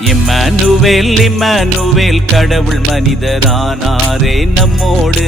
இம்மனுவேல் இம்மனுவேல் கடவுள் மனிதரானாரே நம்மோடு.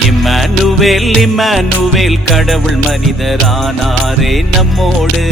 இம்மனுவேல் இம்மனுவேல் கடவுள் மனிதரானாரே நம்மோடு.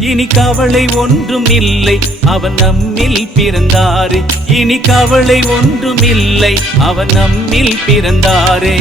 இனி கவலை ஒன்றும் இல்லை அவன் நம்மில் பிறந்தாரே. இனி கவலை ஒன்றும் இல்லை அவன் நம்மில் பிறந்தாரே.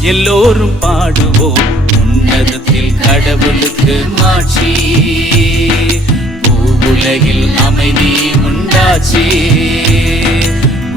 எல்லோரும் பாடுவோம் உன்னதத்தில் கடவுளுக்கு மாட்சி. உலகில் அமைதி உண்டாச்சி.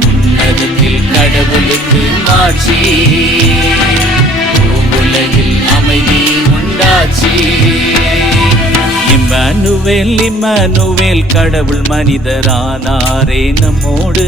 உன்னதத்தில் கடவுளுக்கு மாட்சி. உலகில் அமைதி உண்டாச்சி. இம்மனுவேல் இம்மனுவேல் கடவுள் மனிதரானாரே நம்மோடு.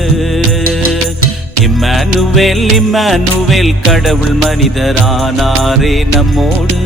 இம்மனுவேல் இம்மனுவேல் கடவுள் மனிதரானாரே நம்மோடு.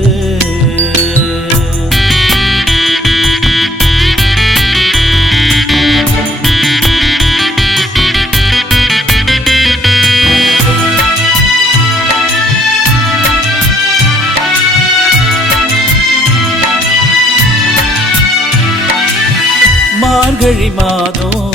மார்கழி மாதம்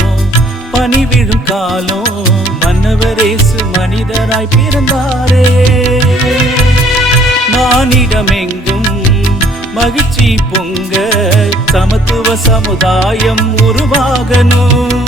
பனி விழும் காலம் மன்னவரேசு மனிதராய் பிறந்தாரே. மானிடமெங்கும் மகிழ்ச்சி பொங்க சமத்துவ சமுதாயம் உருவாகணும்.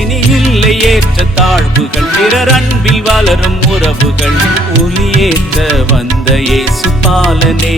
இனி இல்லை ஏற்ற தாழ்வுகள் பிறர் அன்பில் வளரும் உறவுகள் ஒளியேற்ற வந்த இயேசு பாலனே.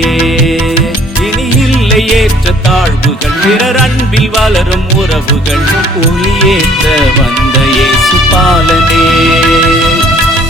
ஏற்ற தாழ்வுகள் பிறர் அன்பில் வளரும் உறவுகள் ஒளியேற்ற வந்த இயேசு பாலனே.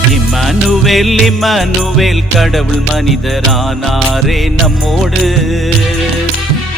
இம்மனுவேல் இம்மனுவேல் கடவுள் மனிதரானாரே நம்மோடு.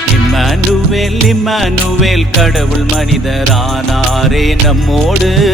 இம்மனுவேல் இம்மனுவேல் கடவுள் மனிதரானாரே நம்மோடு.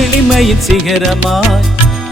எளிமையின் சிகரமாய்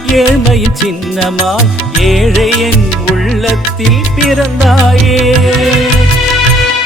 ஏழ்மையின் சின்னமாய் ஏழை என் உள்ளத்தில் பிறந்தாயே.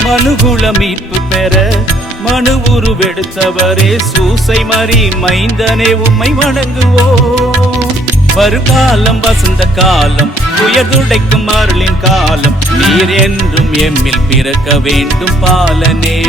மனுகுல மீட்பு பெற மனு உருவெடுத்தவரே சூசை மறி மைந்தனே உம்மை வணங்குவோம். வருகாலம் வசந்த காலம் உயர்துடைக்கும் அருளின் காலம். நீர் என்றும் எம்மில் பிறக்க வேண்டும் பாலனே.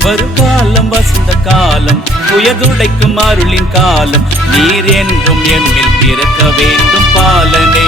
வருகாலம் வசந்த காலம் உயர்துடைக்கும் அருளின் காலம். நீர் என்றும் எம்மில் பிறக்க வேண்டும் பாலனே.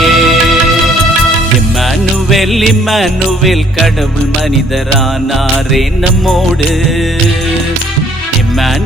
இம்மனுவெல் இம்மானுவேல் கடவுள் மனிதரானாரே நம்மோடு.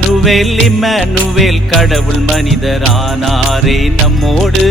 இம்மானுவேல் இம்மானுவேல் கடவுள் மனிதரானாரே நம்மோடு.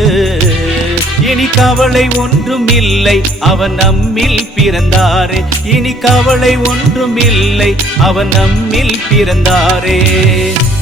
இனி கவலை ஒன்றும் இல்லை அவன் நம்மில் பிறந்தாரே. இனி கவலை ஒன்றும் இல்லை அவன் நம்மில் பிறந்தாரே.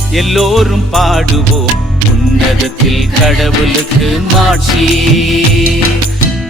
எல்லோரும் பாடுவோம் உன்னதத்தில் கடவுளுக்கு மாட்சி.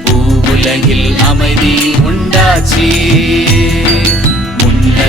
பூவுலகில் அமைதி உண்டாச்சி.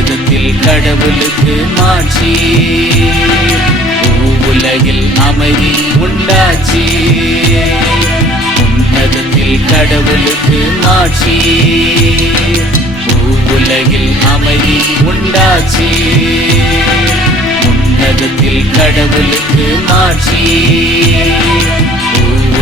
உன்னதத்தில் கடவுளுக்கு மாட்சி. உலகில் அமைதி உண்டாச்சி. உன்னதத்தில் கடவுளுக்கு மாட்சி. உலகில் அமைதி உண்டாச்சி. உன்னதத்தில் கடவுளுக்கு மாட்சி.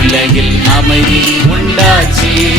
உலகில் அமைதி உண்டாச்சி.